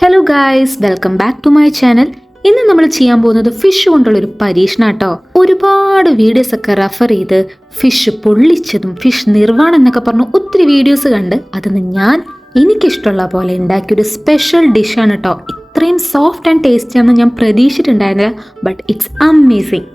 Hello guys welcome back to my channel ഇന്ന് നമ്മൾ ചെയ്യാൻ പോകുന്നത് ഫിഷ് കൊണ്ടുള്ള ഒരു പരീക്ഷണം കേട്ടോ ഒരുപാട് വീഡിയോസ് ഒക്കെ റെഫർ ചെയ്ത് ഫിഷ് പൊള്ളിച്ചതും ഫിഷ് നിർവാണം എന്നൊക്കെ പറഞ്ഞു ഒത്തിരി വീഡിയോസ് കണ്ട് അതിന് ഞാൻ എനിക്കിഷ്ടമുള്ള പോലെ ഉണ്ടാക്കിയ ഒരു സ്പെഷ്യൽ ഡിഷാണ് കേട്ടോ ഇത്രയും സോഫ്റ്റ് ആൻഡ് ടേസ്റ്റി ആണെന്ന് ഞാൻ പ്രതീക്ഷിച്ചിട്ടുണ്ടായിരുന്നില്ല ബട്ട് ഇറ്റ്സ് അമേസിങ്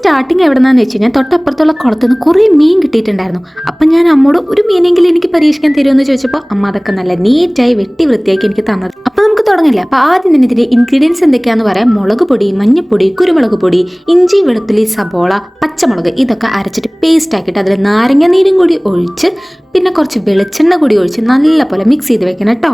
സ്റ്റാർട്ടിങ് എവിടെന്നാന്ന് വെച്ച് കഴിഞ്ഞാൽ തൊട്ടപ്പുറത്തുള്ള കുളത്തു നിന്ന് കുറേ മീൻ കിട്ടിയിട്ടുണ്ടായിരുന്നു. അപ്പം ഞാൻ അമ്മോട് ഒരു മീനെങ്കിലും എനിക്ക് പരീക്ഷിക്കാൻ തരുമെന്ന് ചോദിച്ചപ്പോൾ അമ്മ അതൊക്കെ നല്ല നീറ്റായി വെട്ടി വൃത്തിയാക്കി എനിക്ക് തന്നത് അപ്പം നമുക്ക് തുടങ്ങില്ല? അപ്പം ആദ്യം തന്നെ ഇതിന്റെ ഇൻഗ്രീഡിയൻസ് എന്തൊക്കെയാന്ന് പറയാം. മുളക് പൊടി മഞ്ഞപ്പൊടി കുരുമുളക് പൊടി ഇഞ്ചി വെളുത്തുള്ളി സബോള പച്ചമുളക് ഇതൊക്കെ അരച്ചിട്ട് പേസ്റ്റ് ആക്കിയിട്ട് അതിൽ നാരങ്ങ നീരും കൂടി ഒഴിച്ച് പിന്നെ കുറച്ച് വെളിച്ചെണ്ണ കൂടി ഒഴിച്ച് നല്ലപോലെ മിക്സ് ചെയ്ത് വെക്കണം കേട്ടോ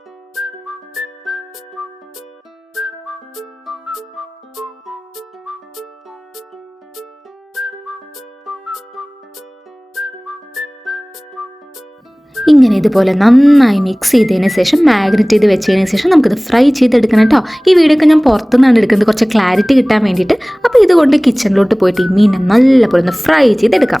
ഇങ്ങനെ ഇതുപോലെ നന്നായി മിക്സ് ചെയ്തതിന് ശേഷം മാഗ്നറ്റ് ചെയ്ത് വെച്ചതിന് ശേഷം നമുക്കിത് ഫ്രൈ ചെയ്തെടുക്കണം കേട്ടോ ഈ വീഡിയോ ഒക്കെ ഞാൻ പുറത്തുനിന്നാണ് എടുക്കുന്നത്. കുറച്ച് ക്ലാരിറ്റി കിട്ടാൻ വേണ്ടിയിട്ട്. അപ്പോൾ ഇതുകൊണ്ട് കിച്ചണിലോട്ട് പോയിട്ട് ഈ മീനെ നല്ലപോലെ ഒന്ന് ഫ്രൈ ചെയ്തെടുക്കാം.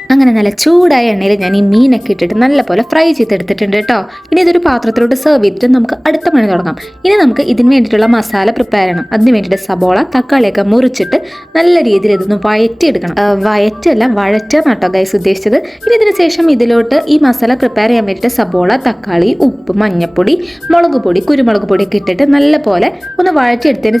അങ്ങനെ നല്ല ചൂടായ എണ്ണയിൽ ഞാൻ ഈ മീനൊക്കെ ഇട്ടിട്ട് നല്ലപോലെ ഫ്രൈ ചെയ്തെടുത്തിട്ടുണ്ട് കേട്ടോ. ഇനി ഇതൊരു പാത്രത്തിലോട്ട് സെർവ് ചെയ്തിട്ട് നമുക്ക് അടുത്ത പണി തുടങ്ങാം. ഇനി നമുക്ക് ഇതിന് വേണ്ടിയിട്ടുള്ള മസാല പ്രിപ്പയർ ചെയ്യണം. അതിന് വേണ്ടിയിട്ട് സബോള തക്കാളിയൊക്കെ മുറിച്ചിട്ട് നല്ല രീതിയിൽ ഇതൊന്ന് വയറ്റിയെടുക്കണം. വയറ്റല്ല വഴറ്റുക കേട്ടോ ഗൈസ് ഉദ്ദേശിച്ചത്. ഇനി ഇതിന് ശേഷം ഇതിലോട്ട് ഈ മസാല പ്രിപ്പയർ ചെയ്യാൻ വേണ്ടിയിട്ട് സബോള തക്കാളി ഉപ്പ് മഞ്ഞപ്പൊടി മുളക് പൊടി കുരുമുളക് പൊടിയൊക്കെ ഇട്ടിട്ട് നല്ലപോലെ ഒന്ന് വഴറ്റിയെടുത്തതിന്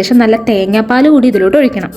ശേഷം നല്ല തേങ്ങാപ്പാൽ കൂടി ഇതിലോട്ട് ഒഴിക്കണം.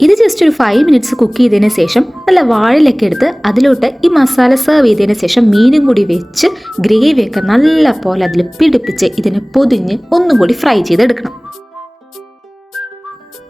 ഇത് ജസ്റ്റ് ഒരു ഫൈവ് മിനിറ്റ്സ് കുക്ക് ചെയ്തതിന് ശേഷം നല്ല വാഴയിലൊക്കെ എടുത്ത് അതിലോട്ട് ഈ മസാല സെർവ് ചെയ്തതിന് ശേഷം മീനും കൂടി വെച്ച് ഗ്രേവിയൊക്കെ നല്ല പോലെ അതിൽ പിടിപ്പിച്ച് ഇതിനെ പൊതിഞ്ഞ് ഒന്നും കൂടി ഫ്രൈ ചെയ്തെടുക്കണം.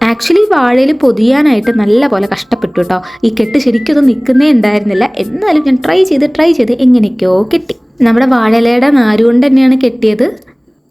ആക്ച്വലി വാഴയിൽ പൊതിയാനായിട്ട് നല്ല പോലെ കഷ്ടപ്പെട്ടു കേട്ടോ ഈ കെട്ട് ശരിക്കൊന്നും നിൽക്കുന്നേ ഉണ്ടായിരുന്നില്ല. എന്നാലും ഞാൻ ട്രൈ ചെയ്ത് ട്രൈ ചെയ്ത് എങ്ങനെയൊക്കെയോ കെട്ടി. നമ്മുടെ വാഴയിലയുടെ നാരുകൊണ്ട് തന്നെയാണ് കെട്ടിയത്.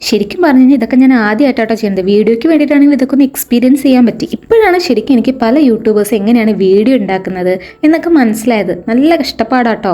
ശരിക്കും പറഞ്ഞു കഴിഞ്ഞാൽ ഇതൊക്കെ ഞാൻ ആദ്യമായിട്ടാട്ടോ ചെയ്യുന്നത്. വീഡിയോയ്ക്ക് വേണ്ടിയിട്ടാണെങ്കിൽ ഇതൊക്കെ ഒന്ന് എക്സ്പീരിയൻസ് ചെയ്യാൻ പറ്റി. ഇപ്പോഴാണ് ശരിക്കും എനിക്ക് പല യൂട്യൂബേഴ്സ് എങ്ങനെയാണ് വീഡിയോ ഉണ്ടാക്കുന്നത് എന്നൊക്കെ മനസ്സിലായത്. നല്ല കഷ്ടപ്പാടാട്ടോ.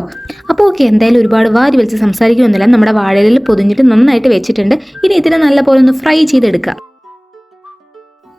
അപ്പോൾ ഓക്കെ എന്തായാലും ഒരുപാട് വാരി വലിച്ച് സംസാരിക്കുമൊന്നുമില്ല നമ്മുടെ വാഴയിൽ പൊതിഞ്ഞിട്ട് നന്നായിട്ട് വെച്ചിട്ടുണ്ട്. ഇനി ഇതിനെ നല്ലപോലെ ഒന്ന് ഫ്രൈ ചെയ്തെടുക്കുക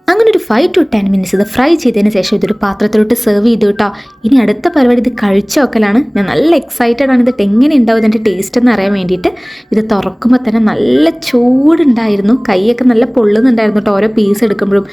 അങ്ങനെ ഒരു ഫൈവ് ടു ടെൻ മിനിറ്റ്സ് ഇത് ഫ്രൈ ചെയ്തതിന് ശേഷം ഇതൊരു പാത്രത്തിലോട്ട് സെർവ് ചെയ്തു കേട്ടോ ഇനി അടുത്ത പരിപാടി ഇത് കഴിച്ചു നോക്കലാണ്. ഞാൻ നല്ല എക്സൈറ്റഡ് ആണ്. ഇത് എങ്ങനെ ഉണ്ടാവും ഇതിന്റെ ടേസ്റ്റ് എന്ന് അറിയാൻ വേണ്ടിയിട്ട്. ഇത് തുറക്കുമ്പോൾ തന്നെ നല്ല ചൂടുണ്ടായിരുന്നു. കൈയൊക്കെ നല്ല പൊള്ളുന്നുണ്ടായിരുന്നു കേട്ടോ ഓരോ പീസ് എടുക്കുമ്പോഴും.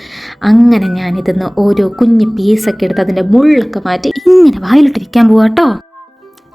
അങ്ങനെ ഞാൻ ഇതിന്ന് ഓരോ കുഞ്ഞു പീസൊക്കെ എടുത്ത് അതിന്റെ മുള്ളൊക്കെ മാറ്റി ഇങ്ങനെ വായിലിട്ടിരിക്കാൻ പോവാട്ടോ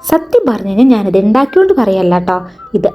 സത്യം പറഞ്ഞു കഴിഞ്ഞാൽ ഞാനിത് ഉണ്ടാക്കിയോണ്ട് പറയല്ല കേട്ടോ ഇത്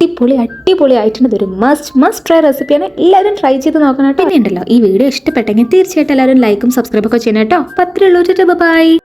അടിപൊളി അടിപൊളി ആയിട്ടുണ്ട് ഒരു മസ്റ്റ് മസ്റ്റ് ട്രൈ റെസിപ്പിയാണ് എല്ലാവരും ട്രൈ ചെയ്ത് നോക്കണം കേട്ടോ. ഉണ്ടല്ലോ ഈ വീഡിയോ ഇഷ്ടപ്പെട്ടെങ്കിൽ തീർച്ചയായിട്ടും എല്ലാവരും ലൈക്കും സബ്സ്ക്രൈബൊക്കെ ചെയ്യണം കേട്ടോ. പത്രമുള്ളൂ ബൈ